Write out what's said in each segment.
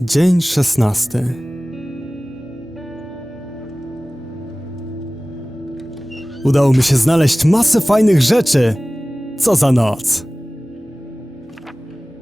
Dzień szesnasty. Udało mi się znaleźć masę fajnych rzeczy. Co za noc.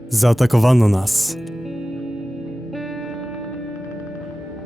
Zaatakowano nas.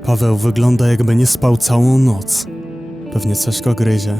Paweł wygląda jakby nie spał całą noc. Pewnie coś go gryzie.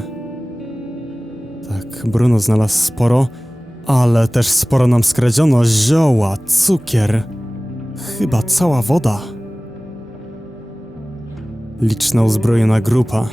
Tak, Bruno znalazł sporo, ale też sporo nam skradziono zioła, cukier. Chyba cała woda. Liczna uzbrojona grupa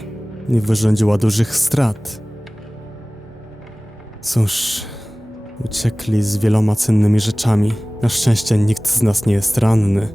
nie wyrządziła dużych strat. Cóż, uciekli z wieloma cennymi rzeczami. Na szczęście nikt z nas nie jest ranny.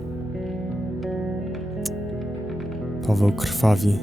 Paweł krwawi.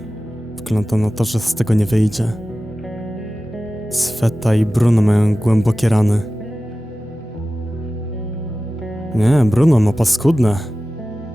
Wygląda na to, że z tego nie wyjdzie. Sweta i Bruno mają głębokie rany. Nie, Bruno ma paskudne.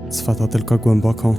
Sweta tylko głęboką.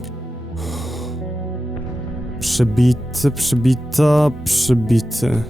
Przybity, przybita, przybity.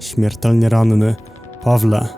Śmiertelnie ranny. Pawle.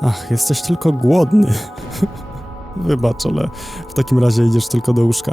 Ach, jesteś tylko głodny. Wybacz, ale w takim razie idziesz tylko do łóżka.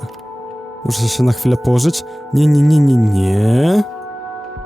Muszę się na chwilę położyć? Nie, nie, nie, nie, nie.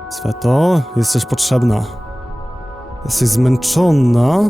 Sveto, jesteś potrzebna. Jesteś zmęczona.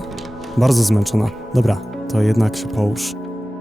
Bardzo zmęczona. Dobra, to jednak się połóż.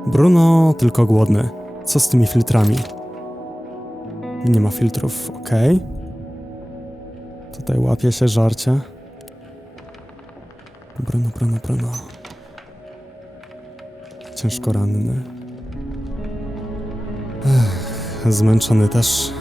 Bruno tylko głodny. Co z tymi filtrami? Nie ma filtrów, okej. Tutaj łapie się żarcie. Bruno, Bruno, Bruno. Ciężko ranny. Ech, zmęczony też.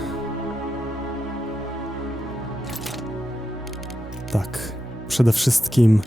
Tak, przede wszystkim.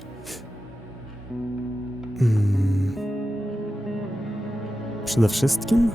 Przede wszystkim.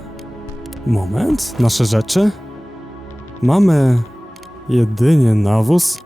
Moment, nasze rzeczy. Mamy jedynie nawóz,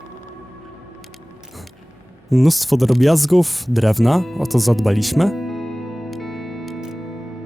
mnóstwo drobiazgów, drewna, o to zadbaliśmy.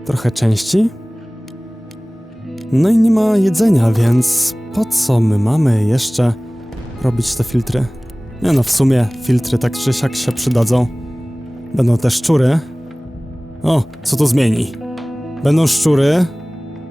Trochę części. No i nie ma jedzenia, więc po co my mamy jeszcze robić te filtry? Nie no, w sumie filtry tak czy siak się przydadzą. Będą te szczury. O, co to zmieni? Będą szczury,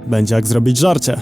będzie jak zrobić żarcie.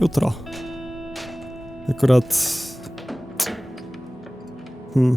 Jutro. Akurat. Hmm.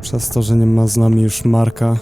Przez to, że nie ma z nami już Marka,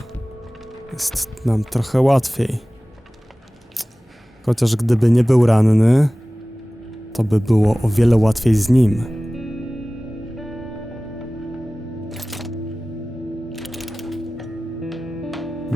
jest nam trochę łatwiej. Chociaż gdyby nie był ranny, to by było o wiele łatwiej z nim.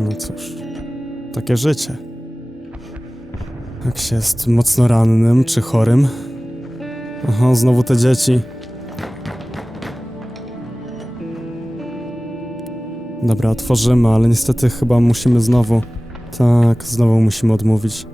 No cóż, takie życie. Jak się jest mocno rannym czy chorym. Aha, znowu te dzieci. Dobra, otworzymy, ale niestety chyba musimy znowu. Tak, znowu musimy odmówić.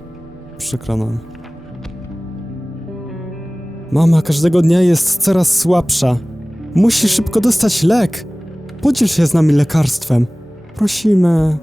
Przykro nam. Mama każdego dnia jest coraz słabsza. Musi szybko dostać lek. Podziel się z nami lekarstwem. Prosimy.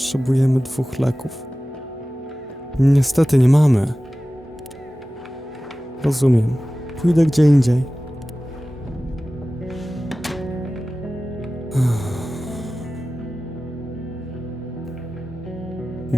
Potrzebujemy dwóch leków. Niestety nie mamy. Rozumiem. Pójdę gdzie indziej.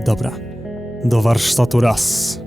Dobra. Do warsztatu raz.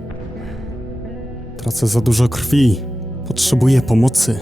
Tracę za dużo krwi. Potrzebuję pomocy.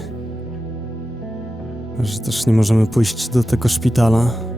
Że też nie możemy pójść do tego szpitala.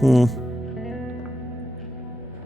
Hmm.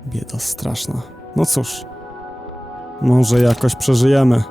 Bieda straszna. No cóż. Może jakoś przeżyjemy.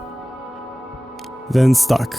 Więc tak.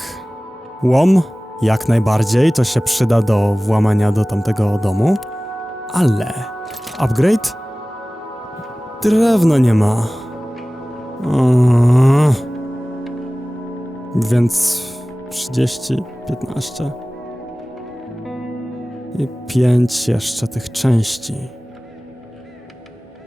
Łom jak najbardziej to się przyda do włamania do tamtego domu. Ale upgrade? Drewno nie ma. Eee. Więc 30, 15 i 5 jeszcze tych części.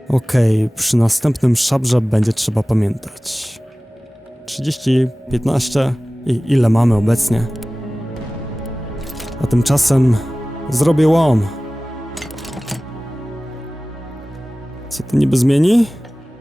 Okej, przy następnym szabrze będzie trzeba pamiętać. 30, 15 i ile mamy obecnie. A tymczasem zrobię łom. Co to niby zmieni?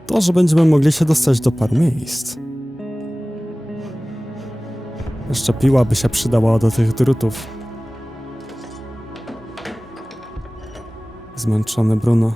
To, że będziemy mogli się dostać do paru miejsc. Jeszcze piła by się przydała do tych drutów. Zmęczony Bruno.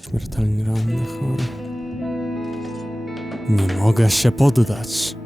Śmiertelnie ranny, chory. Nie mogę się poddać.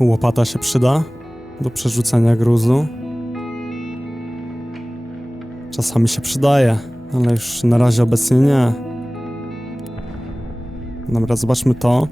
Łopata się przyda do przerzucania gruzu. Czasami się przydaje, ale już na razie obecnie nie. Dobra, zobaczmy to.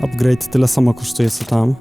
Upgrade tyle samo kosztuje co tam.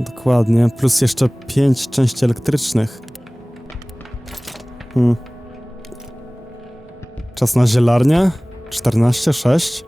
Dokładnie, plus jeszcze 5 części elektrycznych. Hmm. Czas na zielarnię? 14, 6.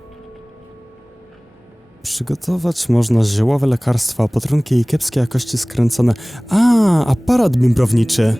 Przygotować można ziołowe lekarstwa, opatrunki i kiepskiej jakości skręcone. A, aparat bimbrowniczy.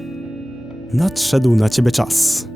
Nadszedł na ciebie czas.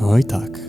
Oj tak.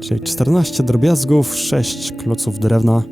Czyli 14 drobiazgów, 6 kloców drewna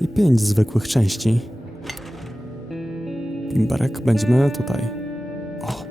i 5 zwykłych części. Bimberek będziemy tutaj. O.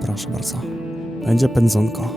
Proszę bardzo. Będzie pędzonko.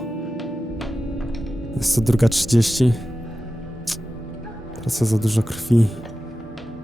Jest to druga 30. Tracę za dużo krwi.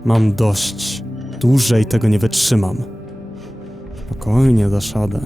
Mam dość. Dłużej tego nie wytrzymam. Spokojnie, dasz radę.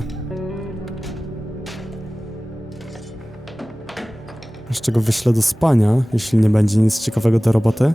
Jeszcze go wyślę do spania, jeśli nie będzie nic ciekawego do roboty.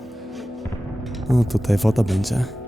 A tutaj woda będzie.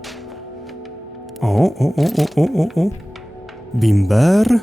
O, o, o, o, o, o, o. Bimber.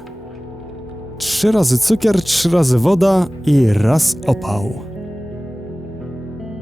Trzy razy cukier, trzy razy woda i raz opał.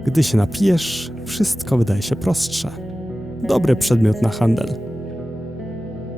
Gdy się napijesz, wszystko wydaje się prostsze. Dobry przedmiot na handel.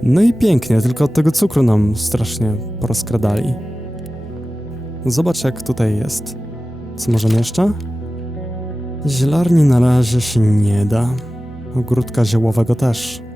No i pięknie, tylko od tego cukru nam strasznie porozkradali. Zobacz jak tutaj jest. Co możemy jeszcze? Zielarni na razie się nie da. Ogródka ziołowego też.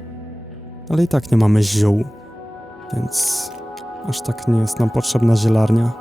Ale i tak nie mamy ziół, więc aż tak nie jest nam potrzebna zielarnia.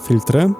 Filtry?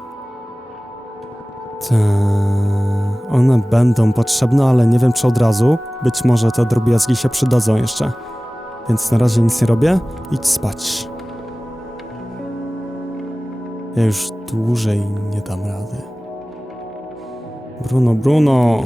Te... One będą potrzebne, ale nie wiem czy od razu. Być może te drobiazgi się przydadzą jeszcze. Więc na razie nic nie robię. Idź spać. Ja już dłużej nie dam rady. Bruno, Bruno!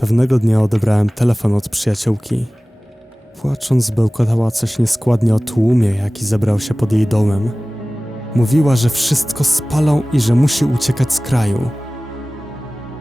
Pewnego dnia odebrałem telefon od przyjaciółki. Płacząc, bełkotała coś nieskładnie o tłumie, jaki zebrał się pod jej domem. Mówiła, że wszystko spalą i że musi uciekać z kraju.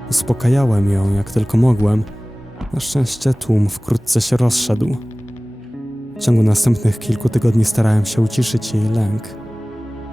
Uspokajałem ją jak tylko mogłem. Na szczęście tłum wkrótce się rozszedł. W ciągu następnych kilku tygodni starałem się uciszyć jej lęk.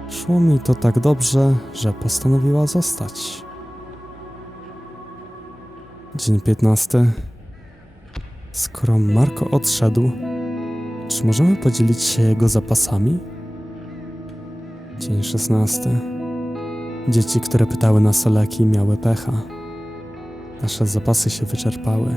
Szło mi to tak dobrze, że postanowiła zostać. Dzień 15. Skoro Marko odszedł, czy możemy podzielić się jego zapasami? Dzień 16. Dzieci, które pytały nas o leki, miały pecha. Nasze zapasy się wyczerpały.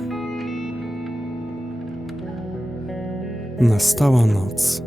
Nastała noc.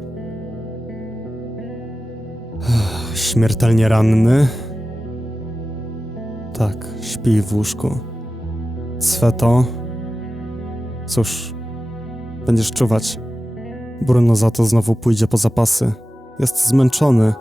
Śmiertelnie ranny. Tak, śpi w łóżku. Cweto. Cóż, będziesz czuwać. Bruno za to znowu pójdzie po zapasy. Jest zmęczony,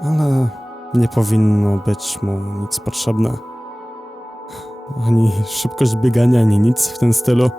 ale nie powinno być mu nic potrzebne. Ani szybkość biegania, ani nic w tym stylu,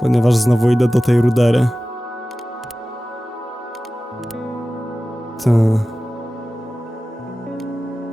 ponieważ znowu idę do tej rudery. To...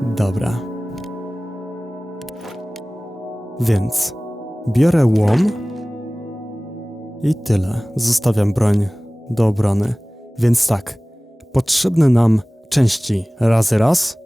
Dobra. Więc biorę łom i tyle. Zostawiam broń do obrony. Więc tak, potrzebne nam części razy raz.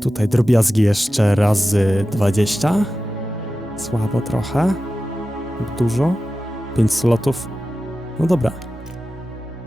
Tutaj drobiazgi jeszcze razy 20. Słabo trochę. Dużo. 5 slotów. No dobra.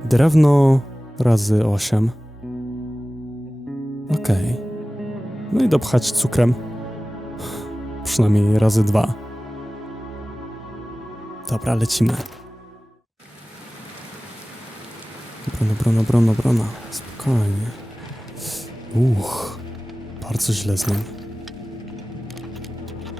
Drewno razy 8. Okej. No i dopchać cukrem. Przynajmniej razy dwa. Dobra, lecimy. Bruno, Bruno, Bruno, Bruno. Spokojnie. Uch. Bardzo źle z nim.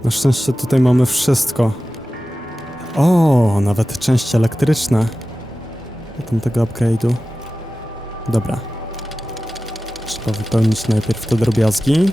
Na szczęście tutaj mamy wszystko. O, nawet części elektryczne. Do tamtego upgrade'u. Dobra. Trzeba wypełnić najpierw te drobiazgi.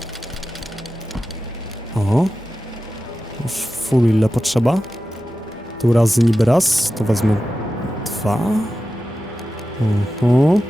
O. Już full ile potrzeba. Tu razy niby raz, to wezmę dwa. Mhm.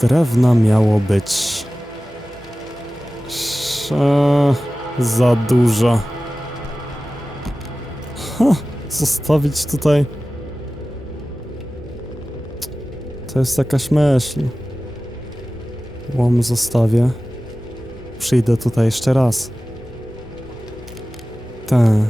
Drewna miało być. Sze... Za dużo. Ha, zostawić tutaj. To jest jakaś myśl. Łom zostawię. Przyjdę tutaj jeszcze raz. Te.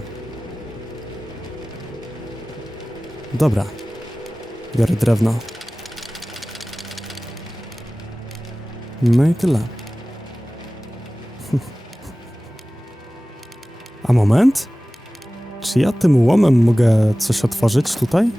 Dobra. Biorę drewno. No i tyle. A moment? Czy ja tym łomem mogę coś otworzyć tutaj?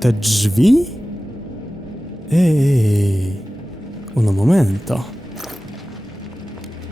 Te drzwi? Ej, uno momento.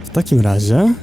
W takim razie...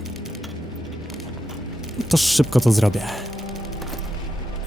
To szybko to zrobię.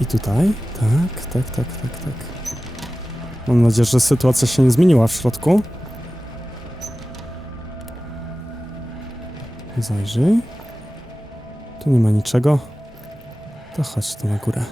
I tutaj? Tak, tak, tak, tak, tak. Mam nadzieję, że sytuacja się nie zmieniła w środku. Zajrzyj. Tu nie ma niczego. To chodź tu na górę.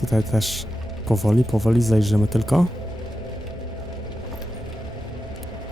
Tutaj też powoli, powoli zajrzymy tylko.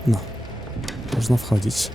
No. Można wchodzić.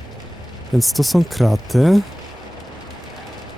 Więc to są kraty.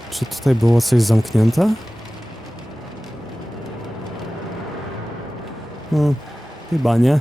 Czy tutaj było coś zamknięte? Hmm, chyba nie.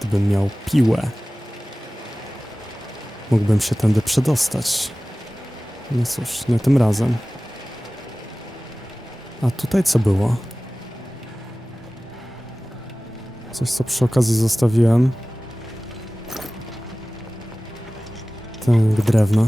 Gdybym miał piłę, mógłbym się tędy przedostać. No cóż, nie tym razem. A tutaj co było? Coś, co przy okazji zostawiłem. Tęg drewno.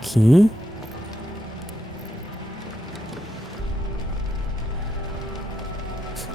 Kij.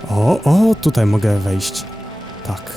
O, o, tutaj mogę wejść. Tak.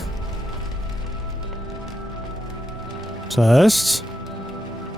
Cześć.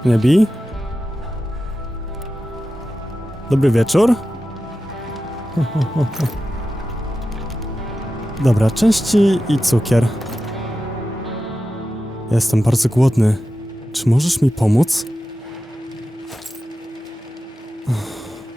Nie bij. Dobry wieczór. Dobra, części i cukier. Jestem bardzo głodny. Czy możesz mi pomóc?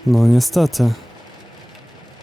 No niestety.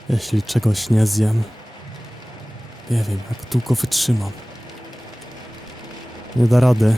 Jeśli czegoś nie zjem, nie wiem jak długo wytrzymam. Nie da rady.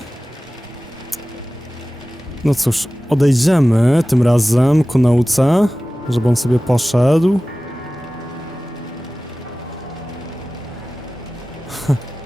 No cóż, odejdziemy tym razem ku nauce, żeby on sobie poszedł.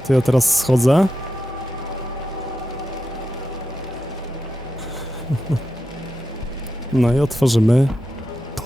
To ja teraz schodzę. No i otworzymy to.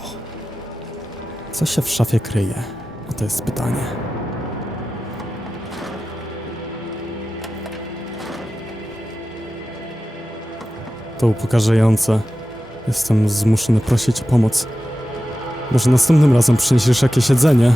Co się w szafie kryje? O to jest pytanie. To upokarzające. Jestem zmuszony prosić o pomoc. Może następnym razem przyniesiesz jakieś jedzenie?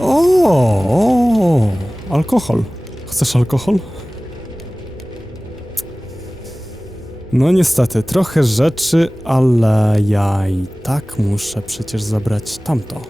O, alkohol. Chcesz alkohol? No niestety, trochę rzeczy, ale ja i tak muszę przecież zabrać tamto.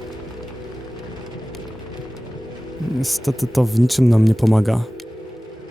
Niestety to w niczym nam nie pomaga.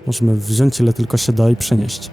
Możemy wziąć ile tylko się da i przenieść.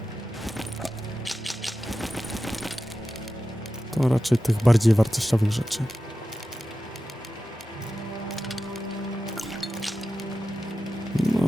To raczej tych bardziej wartościowych rzeczy.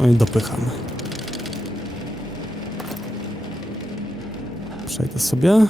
No i dopycham. Przejdę sobie.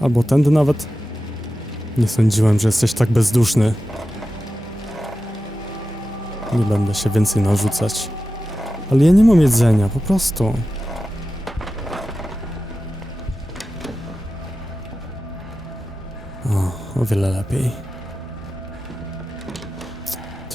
Albo tędy nawet. Nie sądziłem, że jesteś tak bezduszny. Nie będę się więcej narzucać. Ale ja nie mam jedzenia, po prostu. O, o wiele lepiej.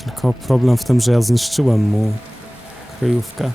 Tylko problem w tym, że ja zniszczyłem mu kryjówkę.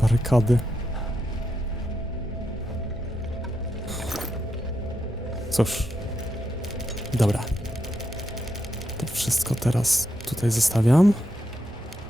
Barykady. Cóż. Dobra. To wszystko teraz tutaj zostawiam.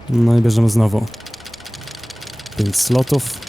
No i bierzemy znowu. 5 slotów.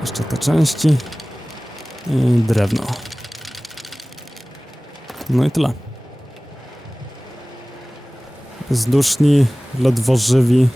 Jeszcze te części. I drewno. No i tyle. Zduszni, ledwo żywi.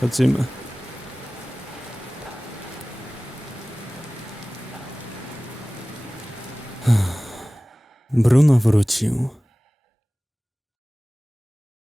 Chodzimy. Bruno wrócił.